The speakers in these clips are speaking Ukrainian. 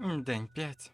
День 5.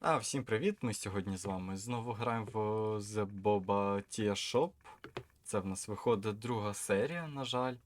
А, всім привіт! Ми сьогодні з вами знову граємо в The Boba Tia Shop. Це в нас виходить друга серія, на жаль.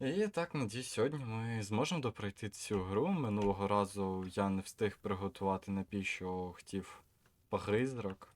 І так, надіюсь, сьогодні ми зможемо допройти цю гру. Минулого разу я не встиг приготувати напій, що хотів погризрак.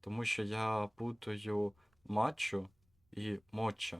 Тому що я путаю матчу і моча.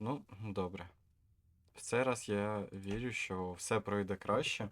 Ну, добре. В цей раз я вірю, що все пройде краще.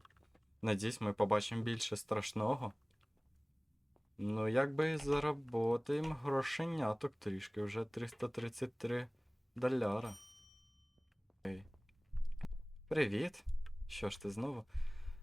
Надіюсь, ми побачимо більше страшного. Ну, якби заработаємо грошеняток трішки, вже 333 доляра. Привіт. Що ж ти знову?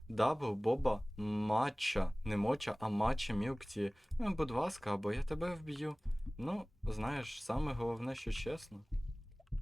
Дабл, Боба, матча. Не моча, а матча мілкті. Ну, будь ласка, або я тебе вб'ю. Ну, знаєш, саме головне, що чесно.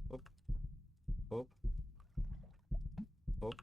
Оп. Оп. Оп.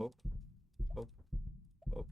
Оп. Оп. Оп.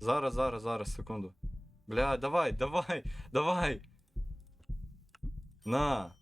Зараз, зараз, зараз, секунду. Бля, давай, давай, давай. На.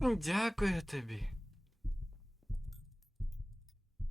Дякую тобі.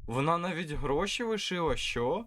Вона навіть гроші лишила, що?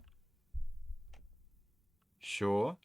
Що?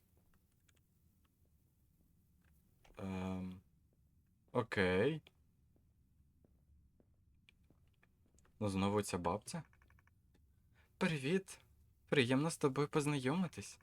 Ем. Окей. Ну, знову ця бабця. Привіт. Приємно з тобою познайомитись.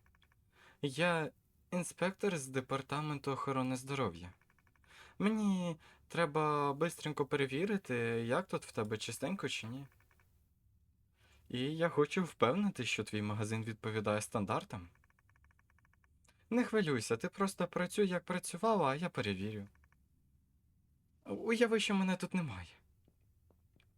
Я інспектор з департаменту охорони здоров'я. Мені треба бистренько перевірити, як тут в тебе чистенько чи ні. І я хочу впевнити, що твій магазин відповідає стандартам. Не хвилюйся, ти просто працюй, як працювала, а я перевірю. Уяви, що мене тут немає.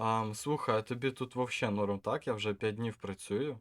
А, слухай, а тобі тут вовще норм, так? Я вже 5 днів працюю.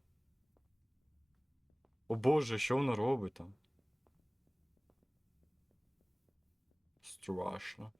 О боже, що воно робить там? Страшно.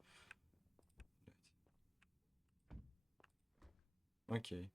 Окей.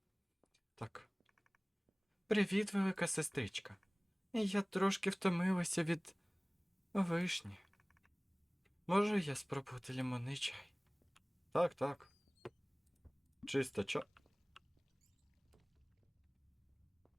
Так. Привіт, велика сестричка. Я трошки втомилася від вишні. Можу я спробувати лимонний чай? Так, так. Чисто чо.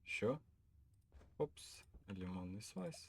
Що? Опс, лимонний свайс.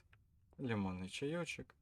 Лимонний чайочок.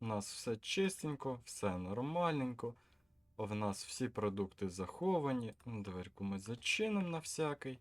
У нас все чистенько, все нормальненько. В нас всі продукти заховані. Дверку ми зачинимо на всякий.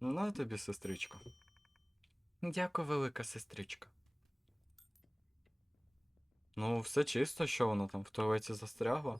На тобі, сестричко. Дякую, велика сестричка. Ну, все чисто, що вона там в туалеті застрягла.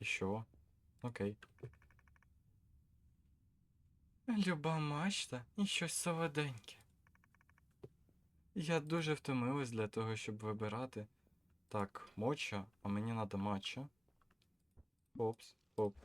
І що? Окей. Люба мачта і щось солоденьке. Я дуже втомилась для того, щоб вибирати. Так, моча, а мені надо матча. Опс, оп.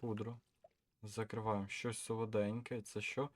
Пудру. Закриваємо щось солоденьке. Це що?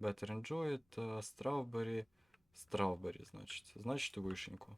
Better Enjoy It, е, Strawberry. Strawberry, значить. Значить, вишеньку.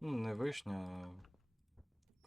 Ну, не вишня, а...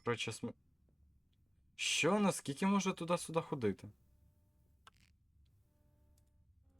Коротше, см... Що? Наскільки може туди-сюди ходити?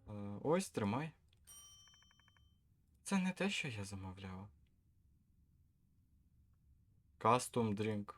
Е, ось, тримай. Це не те, що я замовляла. Custom drink.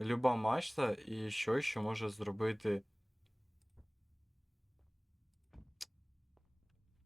Люба мачта і що ще може зробити.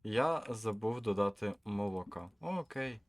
Я забув додати молока. Окей.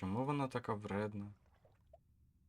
Чому вона така вредна?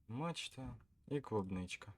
Мачта і клубничка.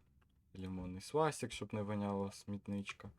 Лимонний свастик, щоб не воняло смітничка.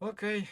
Окей.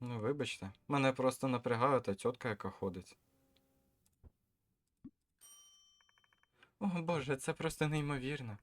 Ну, вибачте. Мене просто напрягає та тітка, яка ходить. О боже, це просто неймовірно.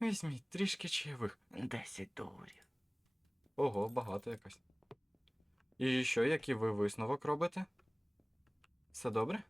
Візьміть трішки чаєвих. 10 доларів. Ого, багато якось. І що, який ви висновок робите? Все добре?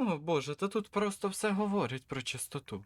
О боже, та тут просто все говорить про чистоту.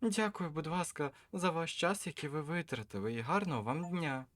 Дякую, будь ласка, за ваш час, який ви витратили, і гарного вам дня.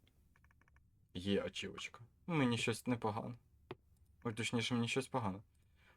Є очівочка. Мені щось непогано. Ой, точніше, мені щось погано.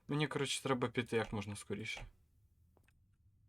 Мені, коротше, треба піти як можна скоріше.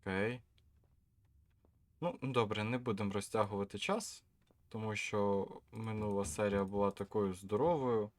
Окей. Ну, добре, не будемо розтягувати час, тому що минула серія була такою здоровою.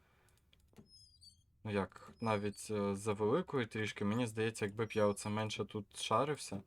Ну як, навіть е, за великою трішки, мені здається, якби б я оце менше тут шарився,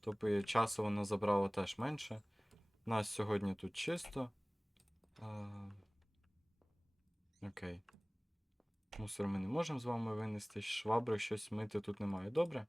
то б часу воно забрало теж менше. Нас сьогодні тут чисто. А... Окей. Мусор ми не можемо з вами винести. Швабри щось мити тут немає. Добре?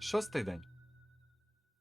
Шостий день.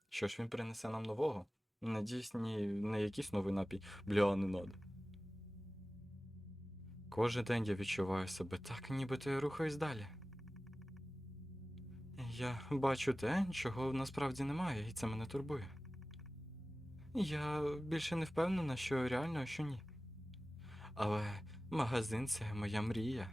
Що ж він принесе нам нового? Надіюсь, ні, не якийсь новий напій. Бля, не. Кожен день я відчуваю себе так, ніби то я рухаюсь далі. Я бачу те, чого насправді немає, і це мене турбує. Я більше не впевнена, що реально, а що ні. Але магазин це моя мрія.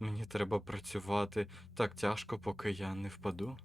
Мені треба працювати так тяжко, поки я не впаду.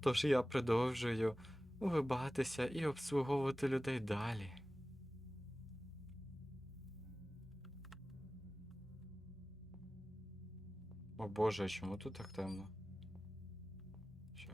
Тож я продовжую улибатися і обслуговувати людей далі. О боже, чому тут так темно? Що?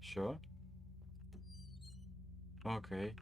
Що? Окей.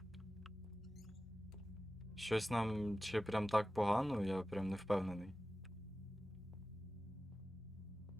Щось нам чи прям так погано, я прям не впевнений.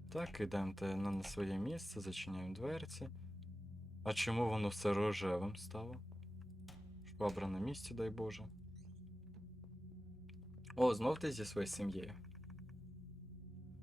Так, ідемо на, на своє місце, зачиняємо дверці. А чому воно все рожевим стало? Швабра на місці, дай Боже. О, знов ти зі своєю сім'єю.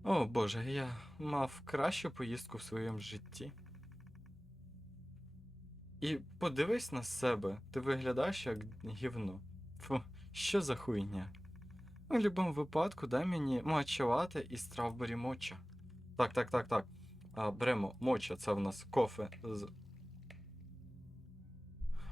О Боже, я мав кращу поїздку в своєму житті. І подивись на себе, ти виглядаєш як гівно. Фу, що за хуйня? У будь-якому випадку дай мені матчувати і стравбері моча. Так, так, так, так. А, беремо моча, це в нас кофе з.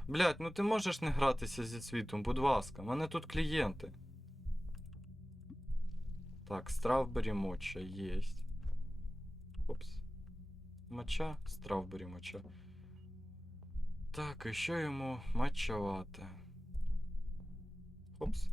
Блять, ну ти можеш не гратися зі світом, будь ласка, в мене тут клієнти. Так, стравбері моча єсть. Опс. Моча, стравбері моча. Так, і що йому мачувати? Хопс.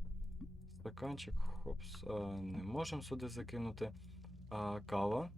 Стаканчик, хопс. А, не можемо сюди закинути. А, кава.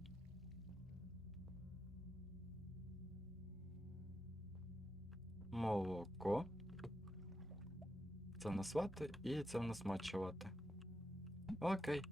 Молоко. Це в нас вати і це в нас матчувати. Окей.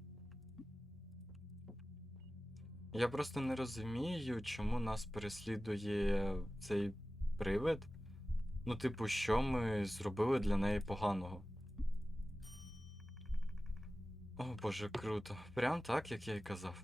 Я просто не розумію, чому нас переслідує цей привид. Ну, типу, що ми зробили для неї поганого? О боже, круто. Прям так, як я й казав.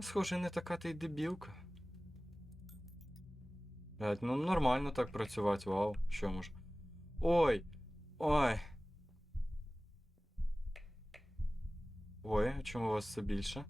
Схоже, не така ти й дебілка. Блядь, ну нормально так працювати, вау, що може. Ой! Ой! Ой, а чому у вас все більше?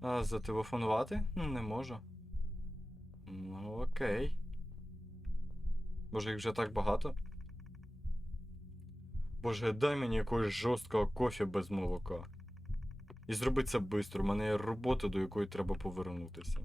А зателефонувати? Ну, Не можу. Ну, окей. Боже, їх вже так багато. Боже, дай мені якогось жорсткого кофе без молока. І зроби це швидко. У мене є робота, до якої треба повернутися.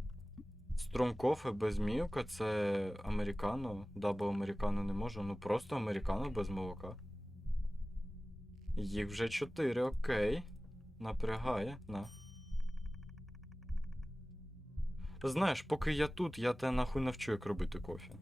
Стром кофе без мілка це американо. Дабл американо не можу. Ну просто американо без молока. Їх вже чотири, окей. Напрягає, на. Знаєш, поки я тут, я тебе нахуй навчу, як робити кофе.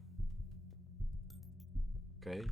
Окей.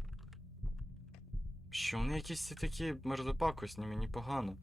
Що вони якісь всі такі мерзопакосні, мені погано.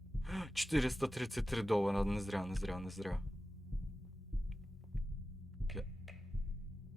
433 долара, не зря, не зря, не зря.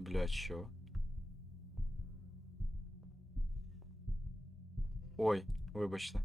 Бля що? Ой, вибачте.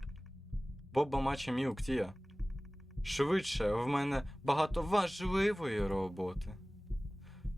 Боба Мача Мілк, Тія. Швидше, в мене багато важливої роботи.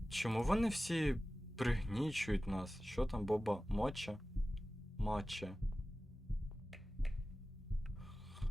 Чому вони всі пригнічують нас? Що там, Боба Моча? Матча.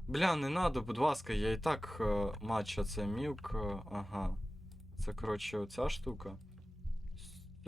Бля, не надо, будь ласка, я і так е, матча, це мілк. е, ага. Це, коротше, оця штука.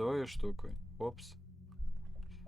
Цією штукою. Опс.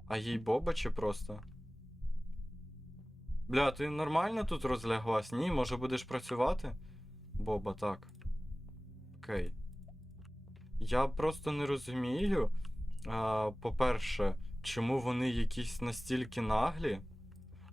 А їй Боба чи просто? Бля, ти нормально тут розляглась? Ні, може будеш працювати? Боба, так. Окей. Я просто не розумію. По-перше, чому вони якісь настільки наглі?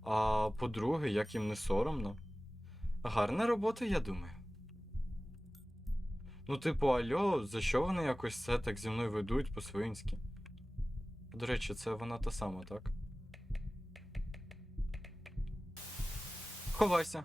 А по-друге, як їм не соромно. Гарна робота, я думаю. Ну, типу, альо, за що вони якось все так зі мною ведуть по-свинськи? До речі, це вона та сама, так? Ховайся.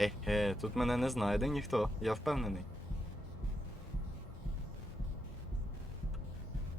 Е-е, тут мене не знайде ніхто, я впевнений.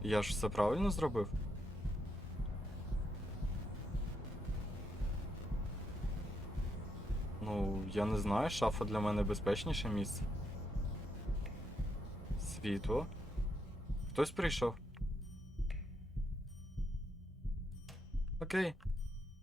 Я ж все правильно зробив? Я не знаю, шафа для мене безпечніше місце. Світло. Хтось прийшов. Окей.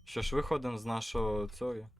Що ж, виходимо з нашого цього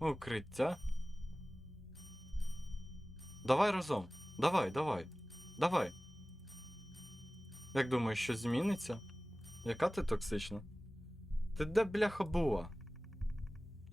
укриття. Давай разом. Давай, давай. Давай. Як думаєш, що зміниться? Яка ти токсична? Ти де бляха була?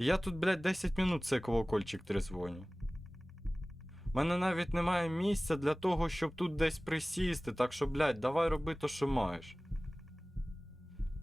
Я тут, блядь, 10 минут цей колокольчик трезвоню. У мене навіть немає місця для того, щоб тут десь присісти, так що, блядь, давай роби то, що маєш.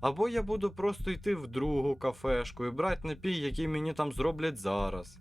Або я буду просто йти в другу кафешку і брати напій, який мені там зроблять зараз.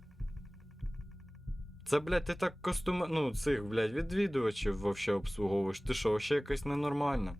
Це, блядь, ти так костюм... Ну, цих, блядь, відвідувачів вообще обслуговуєш. Ти що, вообще якось ненормально?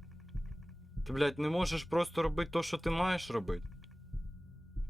Ти, блядь, не можеш просто робити то, що ти маєш робити.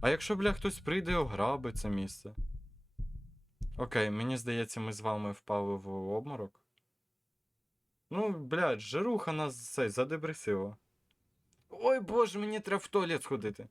А якщо, бля, хтось прийде і ограбить це місце? Окей, мені здається, ми з вами впали в обморок. Ну, блядь, жируха нас цей задебресила. Ой боже, мені треба в туалет сходити.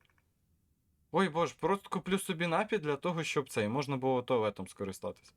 Ой боже, просто куплю собі напій для того, щоб цей можна було туалетом скористатись.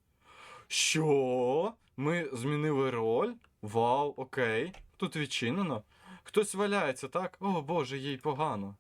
Що? Ми змінили роль? Вау, окей. Тут відчинено. Хтось валяється, так? О боже, їй погано.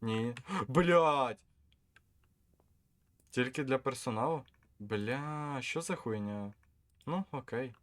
Ні. Блять. Тільки для персоналу? Бля, що за хуйня? Ну, окей.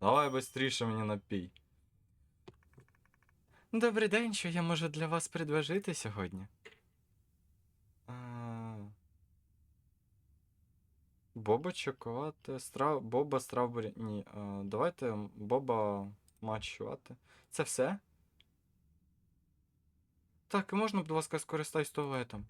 Давай быстріше мені напій. Добрий день, що я можу для вас предложити сьогодні? Боба чоколад, страв... Боба стравбурі. Ні. А, давайте Боба матчувати. Це все? Так, і можна, будь ласка, скористаюсь туалетом.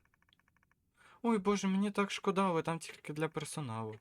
Ой, боже, мені так шкода, ви там тільки для персоналу.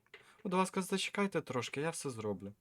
Будь ласка, зачекайте трошки, я все зроблю.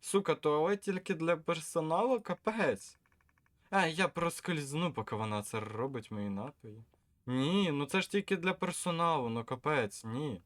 Сука, туалет тільки для персоналу, капець. А, я проскользну, поки вона це робить мої напої. Ні, ну це ж тільки для персоналу, ну капець, ні.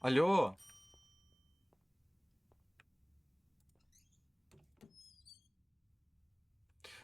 Алло.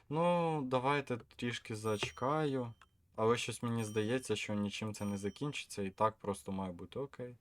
Ну, давайте трішки зачекаю. Але щось мені здається, що нічим це не закінчиться, і так просто має бути окей.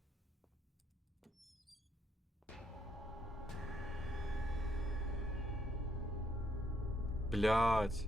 Блять.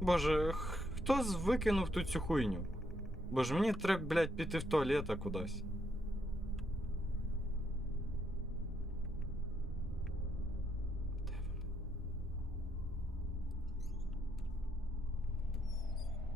Боже, хто викинув тут цю хуйню? Боже, мені треба, блядь, піти в туалет кудись.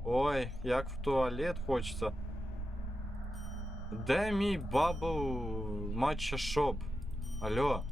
Ой, як в туалет хочеться. Де мій бабл матча шоп? Алло.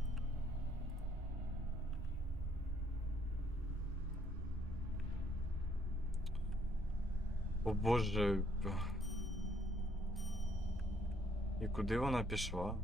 О боже. І куди вона пішла?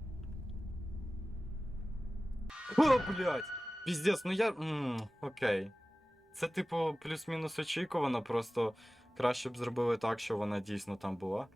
О, блядь! Піздець, ну я. М, окей. Це, типу, плюс-мінус очікувано, просто краще б зробили так, що вона дійсно там була.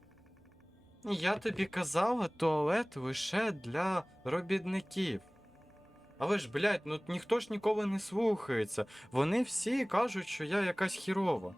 Я тобі казала, туалет лише для робітників. Але ж, блядь, ну ніхто ж ніколи не слухається. Вони всі кажуть, що я якась хірова.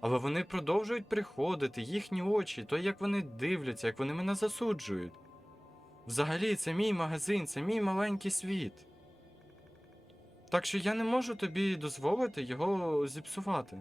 Але вони продовжують приходити, їхні очі, то як вони дивляться, як вони мене засуджують. Взагалі, це мій магазин, це мій маленький світ. Так що я не можу тобі дозволити його зіпсувати.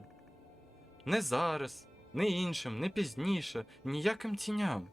Не зараз, не іншим, не пізніше, ніяким тіням.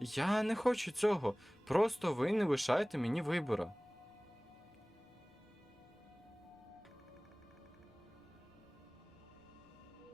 Я не хочу цього. Просто ви не лишаєте мені вибору.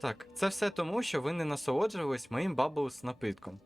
Так, це все тому, що ви не насолоджувались моїм баблс напитком.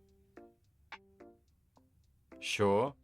Що?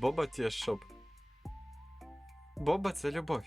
Boba Tea Shop. Боба це любов.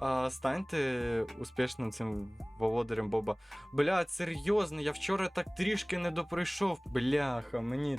А станьте успішним цим володарем Боба. Бля, серйозно, я вчора так трішки не доприйшов. Бляха, мені.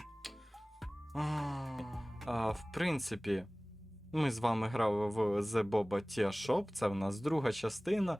А, а, в принципі, ми з вами грали в The Boba Tea Shop. Це в нас друга частина.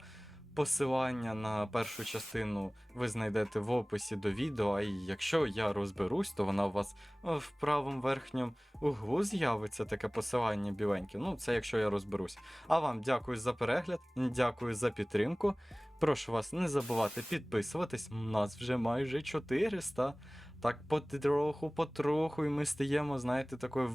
Посилання на першу частину ви знайдете в описі до відео, а і якщо я розберусь, то вона у вас в правому верхньому углу з'явиться таке посилання біленьке. Ну, це якщо я розберусь. А вам дякую за перегляд, дякую за підтримку. Прошу вас не забувати підписуватись. У нас вже майже 400. Так потроху, потроху, і ми стаємо, знаєте, такою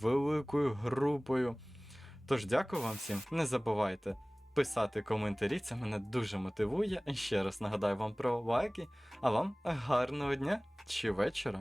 великою групою. Тож дякую вам всім, не забувайте писати коментарі, це мене дуже мотивує. І ще раз нагадаю вам про лайки, а вам гарного дня чи вечора.